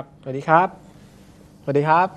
ครับ สวัสดีครับ สวัสดีครับ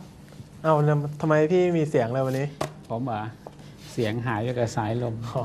เอ้าแล้วทำไมพี่มีเสียงเลยวันนี้ ผมเหรอเสียงหายไปกับสายลมอ๋อ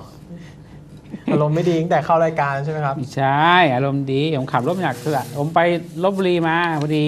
อารมณ์ไม่ดีตั้งแต่เข้ารายการใช่ไหมครับไม่ใช่ อารมณ์ดี ผมขับรถมาจากสุราษฎร์ผมไปลบบุรีมาพอดี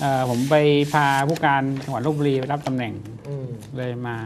เอ่อผมไปพาผู้การจังหวัดลบบุรีไปรับตำแหน่งอืมเลยมา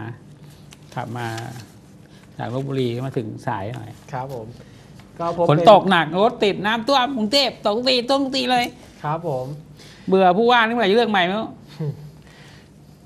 ขับมาจากลบบุรีมาถึงสายหน่อย ครับผมก็พบฝนเป็ตกหนักรถติดน้ำท่วมกรุงเทพตกตีตกตีเลย ครับผม เบื่อผู้ว่านี่เมื่อไหร่จะเลือกใหม่ไหมรู้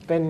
เป็น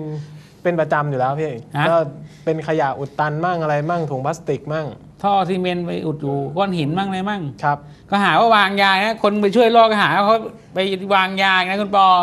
เป็นประจำอยู่แล้วพี่ฮะ ก็เป็นขยะอุดตันมั่งอะไรมั่งถุงพลาสติกมั่งท่อซีเมนต์ไปอุดอยู่ก้อนหินมั่งอะไรมั่ง ครับ ก็หาว่าวางยานะคนไปช่วยลอกก็หาว่าเขาไปวางยานะคุณปออม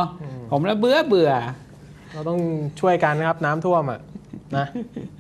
ผมแล้วเบื่อเบื่อ เราต้องช่วยกันนะครับน้ำท่วมอะนะ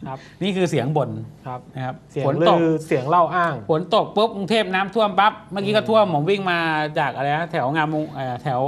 ครับนี่คือเสียงบ่นครับ นะครับเสียงฝนลืตกอเสียงเล่าอ้าง ฝนตกปุ๊บกรุงเทพน้ำท่วมปั๊บเมื่อกี้ก็ท่วมผมวิ่งมาจากอะไรนะแถวงามวงเอ่อแถว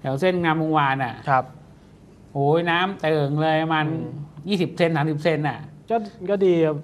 แถวเส้นงามวงวานอะครับโอ้ยน้ำเติ่งเลยมันอืมยี่สิบเซนสามสิบเซนอะก็ก็ดีครับ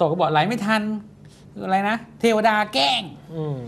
ตกก็บอกไหลไม่ทันคืออะไรนะเทวดาแกล้งอืม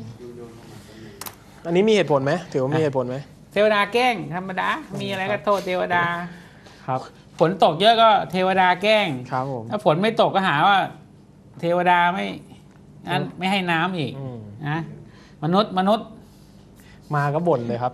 อันนี้มีเหตุผลไหมถือว่ามีเหตุผลไหมเทวดาแกล้งธรรมดา มีอะไรก็โทษเทวดา ครับ ฝนตกเยอะก็เทวดาแกล้งครับผมถ้าฝนไม่ตกก็หาว่า เทวดาไม่งั้นไม่ให้น้ำอีกอืมนะมนุษย์มนุษย์ มาก็บ่นเลยครับ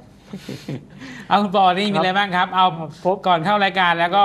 เอาคุณปอนี่มีอะไรบ้างครับ เอาพบก่อนเข้ารายการแล้วก็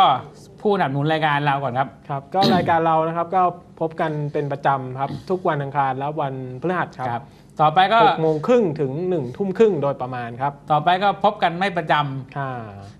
ผู้สนับสนุนรายการเราก่อนครับครับ ก็รายการเรานะครับก็พบกันเป็นประจำครับ ทุกวันอังคารและวันพฤหัสครับ ต่อไปก็หกโมงครึ่งถึงหนึ่งทุ่มครึ่งโดยประมาณครับ ต่อไปก็พบกันไม่ประจำค่ะ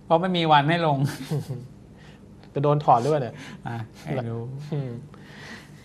เพราะไม่มีวันให้ลงจะโดนถอดหรือเปล่าเนี่ยอะให้ดูอืม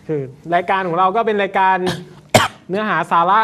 คือรายการของเราก็เป็นรายการเนื้อหาสาระ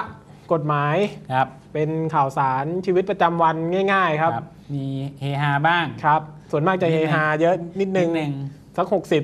กฎหมายครับ เป็นข่าวสารชีวิตประจำวันง่าย ๆ ครับมีเฮฮาบ้าง ครับ ส่วนมากจะเฮฮาเยอะนิดนึง นิดนึงสักหกสิบ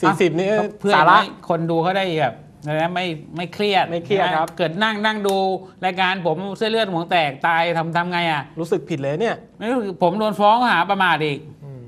สี่สิบนี่ก็เพื่อสาระ ให้คนดูเขาได้แบบอะไรนะไม่ไม่เครียดไม่เครียดครับ เกิดนั่งนั่งดูรายการผมเส้นเลือดหมองแตกตายทำทำไงอะรู้สึกผิดเลยเนี่ยไม่รู้ผมโดนฟ้องข้อหาประมาทอีกอืม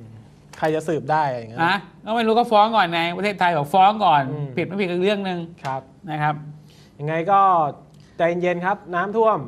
ใครจะสืบได้อะไรอย่างเงี้ย นะก็ไม่รู้ก็ฟ้องก่อนในประเทศไทยบอกฟ้องก่อน อืม ผิดไม่ผิดก็เรื่องหนึ่งครับ นะครับ ยังไงก็ใจเย็นๆครับ น้ำท่วม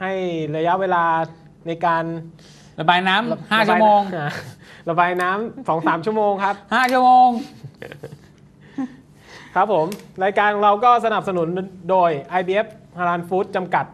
ให้ระยะเวลาในการระบายน้ำระห้าระบยชั่วโมงอะระบายน้ำสองสามชั่วโมงครับ ห้าชั่วโมง ครับผม รายการของเราก็สนับสนุนโดย IBF ฮารานฟู้ดจำกัด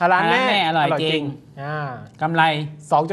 ฮารานแน่ฮาลาลแน่อร่อยจริง อ่ากำไร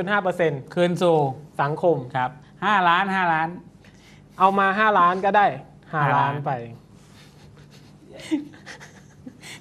2.5%คืนสู่สังคม ครับห้าล้านห้าล้าน เอามา 5 ล้านก็ได้ห้า5ล้าล้านนไป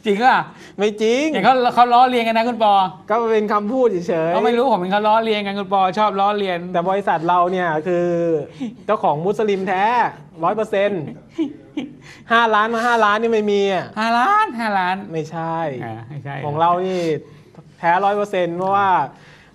จริงป่ะไม่จริงอย่างเขาเขาล้อเลียนกันนะคุณปอก็เป็นคำพูดเฉยเขาไม่รู้ผมเป็นเขาล้อเลียนกันคุณปอชอบล้อเลียน แต่บริษัทเราเนี่ยคือเจ้าของมุสลิมแท้ร้อยเปอร์เซ็นต์ห้าล้านมาห้าล้านนี่ไม่มีอะห้าล้านห้าล้านไม่ใช่ อ่าไม่ใช่ ของเรานี่แท้ร้อยเปอร์เซ็นต์เพราะว่า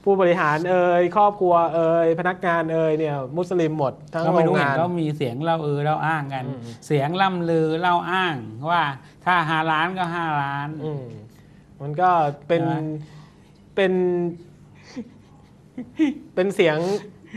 ผู้บริหารเอ่ยครอบครัวเอ่ยพนักงานเอ่ยเนี่ยมุสลิมหมดทั้งก็โรไม่งรู้เห็งานน ก็มีเสียงเล่าเออเล่าอ้างกัน อืม เสียงล่ำลือเล่าอ้างว่าถ้าห้าล้านก็ห้าล้าน อืมมันก็เป็นใช่ไหม เป็น เป็นเสียง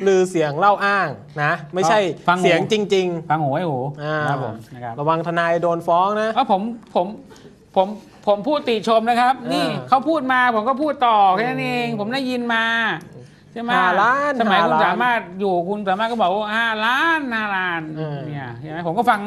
ลือเสียงเล่าอ้างนะ ไม่ใช่ฟังหู เสียงจริง ฟังหูไว้หูๆอ่า ครับผมนะครับระวังทนายโดนฟ้องนะ ก็ผมผม ผมผมพูดติชมนะครับอ่านี่นี่เขาพูดมาผมก็พูดต่อแค่นั้นเอง ผมได้ยินมาใช่ไหมห้าล้านสมัยคุณห้าล้านสามารถอยู่คุณสามารถก็บอกว่าห้าล้านห้าล้านเออเนี่ยใช่ไหมผมก็ฟัง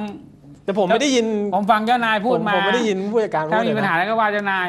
แต่ผมไม่ได้ยิน ผมฟังเจ้านายพูดผมมาผมไม่ได้ยินผู้จัดการถ้าพูดมีเลยปัญหานะแล้วก็ว่าเจ้านาย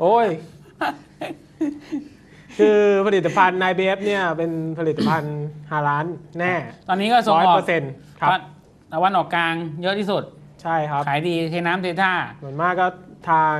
โอ้ย คือผลิตภัณฑ์นายเบฟเนี่ยเป็นผลิตภัณฑ์ฮาล้านแน่ ตอนนี้ก็ส่งร้อยออกเปอร์เซ็นต์ครับตะวันออกกลางเยอะที่สุด ใช่ครับ ขายดีเทน้ำเทท่า ส่วนมากก็ทาง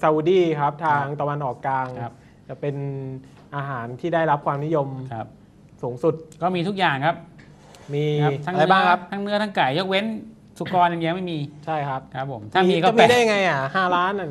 ซาอุดีครับทางตะวันออกกลาง ครับ จะเป็นอาหารที่ได้รับความนิยมครับ สูงสุดก็มีทุกอย่างครับมีครับทั้งอะไรเนื้บ้างครับ ทั้งเนื้อทั้งไก่ยกเว้นสุกรอย่างเดียวไม่มีใช่ครับครับผมถ้ามีก็จะมีแปะได้ไงอะห้าล้านอะ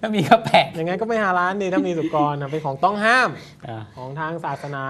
ถ้ามีก็แปะอย่างงั้นก็ไม่ฮาล้านดีถ้ามีสุกรนะเป็นของต้องห้ามอ่าของทางศาสนา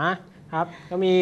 ครับ ก็มี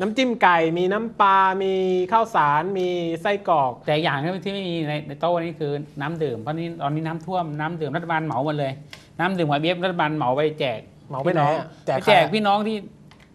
น้ำจิ้มไก่ มีน้ำปลา มีข้าวสาร มีไส้กรอก แต่อย่างที่ไม่มีในในโต๊ะนี้คือน้ำดื่มเพราะนี่ตอนนี้น้ำท่วมน้ำดื่มรัฐบาลเหมาหมดเลย น้ำดื่มกับเบียบรัฐบาลเหมาไปแจกเหมาไปไหนอะแจกไปใครแจกอะพี่น้องที่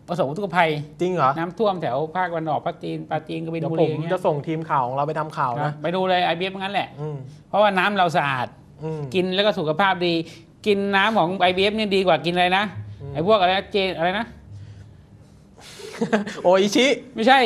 ประสบอุทกภัย จริงเหรอ น้ำท่วมแถวภาคตะวันออกภาคจีนปาจีนกบินเดี๋ยวบุผรีมอย่างเงี้ยจะส่งทีมข่าวของเราไปทำข่าวนะนะไปดูเลยไอเบียบงั้นแหละ อืมเพราะว่าน้ำเราสะอาด อืม กินแล้วก็สุขภาพดี กินน้ำของ IBF เนี่ยดีกว่ากินอะไรนะ อืม ไอ้พวกอะไรนะเจอะไรนะ โออิชิ ไม่ใช่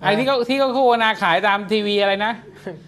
ไอ้อ่าที่เขาที่เขาโฆษณาขายตามทีวีอะไรนะ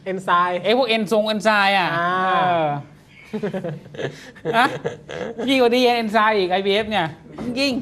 เอนไซม์ไอ้พวกเอนซงเอนไซม์อะอ่าเออนะยิ่งกว่าดีเอนไซม์อีก IBF เนี่ยยิ่ง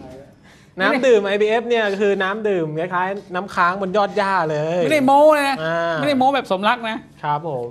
น้ำดื่ม IBF เนี่ยคือน้ำดื่มคล้ายๆน้ำค้างบนยอดหญ้าเลย ไม่ได้โม้เลยนะอ่าไม่ได้โม้แบบสมรักนะ ครับผม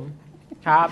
ครับ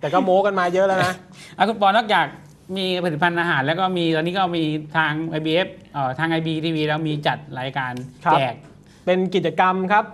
แต่ก็โม้กันมาเยอะแล้วนะอะคุณปอนอกจาก มีผลิตภัณฑ์อาหาร แล้วก็มีตอนนี้ก็มีทาง IBF เอ่อทาง IB TV แล้วมีจัดรายการครับ แจก เป็นกิจกรรมครับ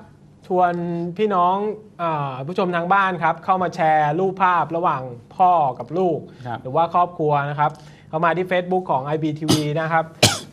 ชวนพี่น้องอาผู้ชมทางบ้านครับ เข้ามาแชร์รูปภาพระหว่างพ่อกับลูก ครับ หรือว่าครอบครัวนะครับเข้ามาที่ Facebook ของ IBTV นะครับ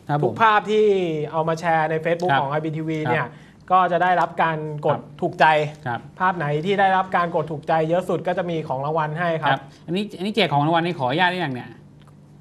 ครับผทุกม ภาพที่เอามาแชร์ใน Facebook ครับของ IBTV ครับเนี่ยก็จะได้รับการกดครับ ถูกใจ ครับภาพไหนที่ได้รับการกดถูกใจเยอะสุดก็จะมีของรางวัลให้คครัรับ บ อันนี้อันนี้แจกของรางวัลนี่ขออนุญาตได้ยังเนี่ย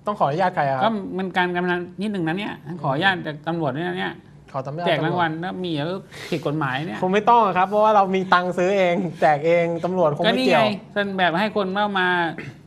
ต้องขออนุญาตใครอะคก็รับมันการกำนันนิดหนึ่งนะเนี่ยขออนุญาตจากตำรวจด้วยนะเนี่ยขอตำรวจแจกรางวัลแล้วมีเออผิดกฎหมายเนี่ยคงไม่ต้องอะครับ เพราะว่าเรามีตังค์ซื้อเอง แจกเองตำรวจคงก็ไม่นี่เกี่ไงยวเส้นแบบให้คนเข้ามา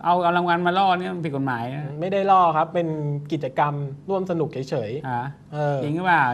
เอาเอารางวัลมาล่อเนี่ยมันผิดกฎหมายนะไม่ได้ล่อครับ เป็นกิจกรรมร่วมสนุกเฉยอ่าๆเออจริงหรือเปล่า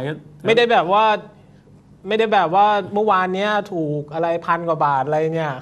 ไม่ได้แบบว่า ไม่ได้แบบว่าเมื่อวานเนี้ยถูกอะไรพันกว่าบาทอะไรเนี่ย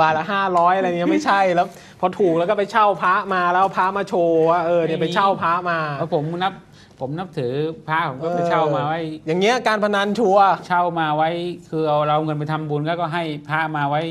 บาทละห้าร้อยอะไรเนี้ยไม่ใช่แล้ว พอถูกแล้วก็ไปเช่าพระมาแล้วพระมาโชว์ว่าเออเนี่ยไปเช่าพระมาเพราะผมนับผมนับถือพระผมก็ไปเช่ามาไว้ อย่างเงี้ยการพนันชัวร์เช่ามาไว้ คือเอาเราเงินไปทำบุญก็ก็ให้พระมาไว้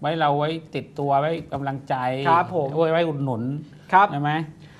ไว้เราไว้ติดตัวไว้กำลังใจครับผมไว้ไว้อุดหนุนครับใช่ไหม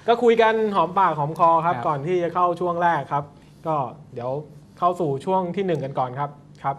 ก็คุยกันหอมปากหอมคอครับครับ ก่อนที่จะเข้าช่วงแรกครับ ก็เดี๋ยวเข้าสู่ช่วงที่หนึ่งกันก่อนครับครับ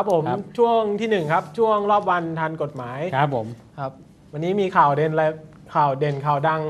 ครับผมครับ ช่วงที่หนึ่งครับ ช่วงรอบวันทันกฎหมายครับผมครับ วันนี้มีข่าวเด่นอะไรข่าวเด่นข่าวดัง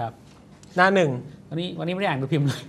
ครับหน้าหนึ่งวันนี้วันนี้ไม่ได้อ่านหนังสือพิมพ์เลย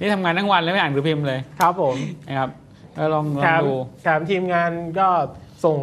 นี่ทำงานทั้งวันแล้วไม่อ่านหนังสือพิมพ์เลยครับผมนะครับก็ลองลแถองมดู แถมทีมงานก็ส่ง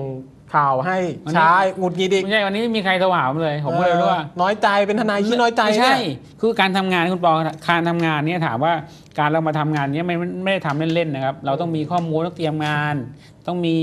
ข่าวให้วันนี้ช้าหงุดหงิดอีกไม่ใช่วันนี้ไม่มีใครโทรหาผมเลย ผมก็เลยรู้ว่าออน้อยใจเป็นทนายที่น้อยใจไม่ใช่เนี่ยคือการทำงานคุณปอการทำงานเนี่ยถามว่าการเรามาทำงานเนี้ไม่ไม่ได้ทำเล่นๆนะครับ เราต้องมีข้อมูลต้องเตรียมงาน ต้องมี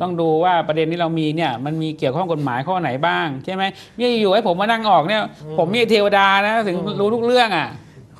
ต้องดูว่าประเด็นที่เรามีเนี่ยมันมีเกี่ยวข้องกฎหมายข้อไหนบ้างใช่ไหมไม่อยู่ให้ผมมานั่งออกเนี่ย ผมมีเทวดานะถึงรู้ทุกเรื่องอะ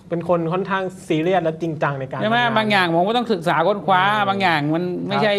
เป็นคนค่อนข้างซีเรียสและจริงจังในการใช่ไหมทำนบางอย่างผมก็ต้องศึกษาค้นคว้า บางอย่างมันไม่ใช่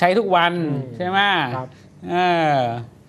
ใช้ทุกวันอืมใช่ไหมครับเออ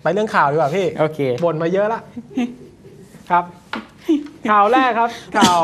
ไปเรื่องข่าวดีกว่าพี่โอเคบ่นมาเยอะละครับ ข่าวแรกครับ ข่าว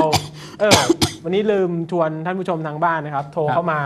เออ วันนี้ลืมชวนท่านผู้ชมทางบ้านนะครับ โทรครับเข้ามา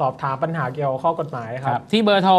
สอบถามปัญหาเกี่ยวกับข้อกฎหมายคครัรับบที่เบอร์โทร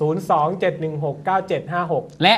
บ027169756 และ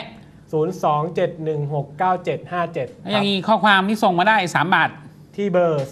027169757แล้วยังมีข้อความที่ส่งมาได้ 3 บาท ที่เบอร์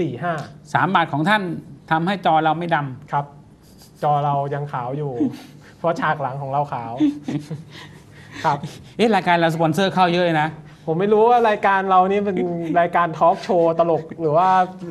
4838345 3 บาทของท่านทำให้จอเราไม่ดำครับ จอเรายังขาวอยู่ เพราะฉากหลังของเราขาว ครับ เอ๊ะรายการเราสปอนเซอร์เข้าเยอะเลยนะ ผมไม่รู้ว่ารายการเรานี่เป็นรายการทอล์กโชว์ตลกหรือว่า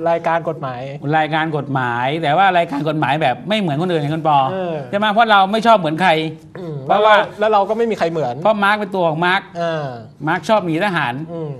รายการกฎหมาย รายการกฎหมาย แต่ว่ารายการกฎหมายแบบไม่เหมือนคนอื่นไงคุณปอเออ ใช่ไหมเพราะเราไม่ชอบเหมือนใคร อืมเพแล้วราะเราว่า แล้วเราก็ไม่มีใครเหมือนเพราะมาร์กเป็นตัวของมาร์กอ่ามาร์กชอบหนีทหาร อืม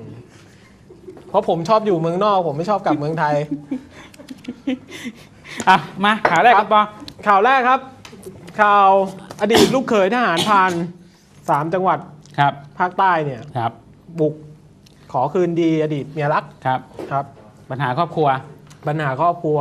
เพราะผมชอบอยู่เมืองนอก ผมไม่ชอบกลับเมืองไทย อะมาข่าวแรกคคุรับณปอ ข่าวแรกครับ ข่าวอดีตลูกเขยทหารพรานสามจังหวัดครับภาคใต้เนี่ยครับ บุกขอคืนดีอดีตเมียรักครับครับ ปัญหาครอบครัว ปัญหาครอบครัว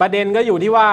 ประเด็นก็อยู่ที่ว่า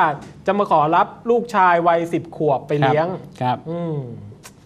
จะมาขอรับลูกชายวัยสิบขวบไปเลี้ยงครับ อืม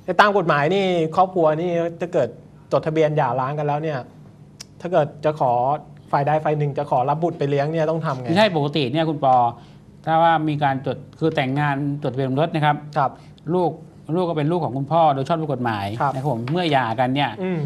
แต่ตามกฎหมายนี่ครอบครัวนี่ถ้าเกิดจดทะเบียนหย่าร้างกันแล้วเนี่ย ถ้าเกิดจะขอฝ่ายใดฝ่ายหนึ่งจะขอรับบุตรไปเลี้ยงเนี่ยต้องทำไงไม่ใช่ปกติเนี่ยคุณปอ ถ้าว่ามีการจดคือแต่งงานจดทะเบียนสมรสนะครับครับ ลูกลูกก็เป็นลูกของคุณพ่อโดยชอบด้วยกฎหมายครับนะครับผมเมื่อหย่ากันเนี่ยอืม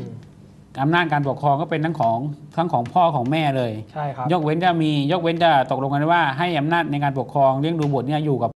อำนาจการปกครองก็เป็นทั้งของทั้งของพ่อของแม่เลย ใช่ครับ ยกเว้นจะมียกเว้นจะตกลงกันว่าให้อำนาจในการปกครองเลี้ยงดูบุตรเนี่ยอยู่กับ